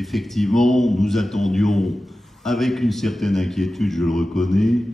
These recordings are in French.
effectivement, nous attendions avec une certaine inquiétude, je le reconnais,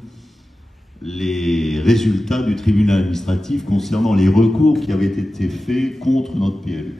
les résultats du tribunal administratif concernant les recours qui avaient été faits contre notre PLU.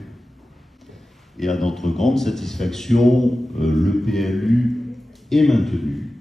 Et à notre grande satisfaction, euh, le PLU est maintenu.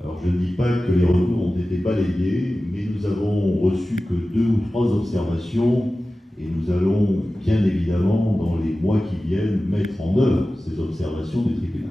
Alors je ne dis pas que les recours ont été balayés, mais nous avons reçu que deux ou trois observations et nous allons bien évidemment, dans les mois qui viennent, mettre en œuvre ces observations du tribunal.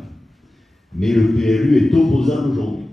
Mais le PLU est opposable aujourd'hui.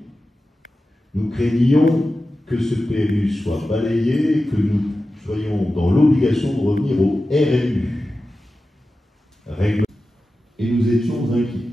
Nous craignons que ce PLU soit balayé, que nous soyons dans l'obligation de revenir au RLU. Et nous étions inquiets.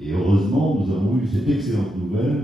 Et heureusement, nous avons eu cette excellente nouvelle,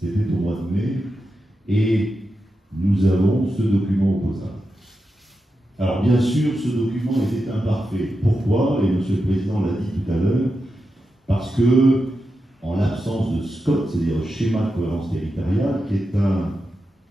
c'était au mois de mai, et nous avons ce document opposable. Alors bien sûr, ce document était imparfait. Pourquoi? Et M. le Président l'a dit tout à l'heure, parce que, en l'absence de SCOT, c'est-à-dire schéma de cohérence territoriale, qui est un,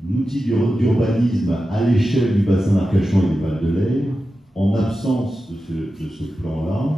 outil d'urbanisme à l'échelle du bassin d'Arcachon et du Val de l'Air, en absence de ce, de ce plan-là,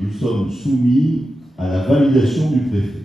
nous sommes soumis à la validation du préfet.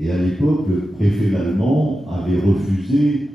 Et à l'époque, le préfet allemand avait refusé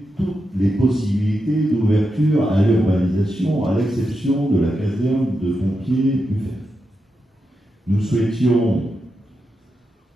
les possibilités d'ouverture à l'urbanisation, à l'exception de la caserne de pompiers UFR. Nous souhaitions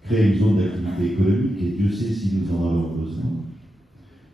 créer une zone d'activité économique, et Dieu sait si nous en avons besoin.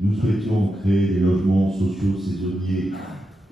Nous souhaitions créer des logements sociaux saisonniers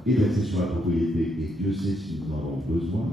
et d'accession à la propriété, et Dieu sait si nous en avons besoin.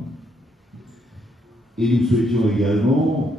Et nous souhaitions également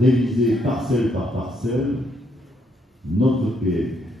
réviser parcelle par parcelle notre PL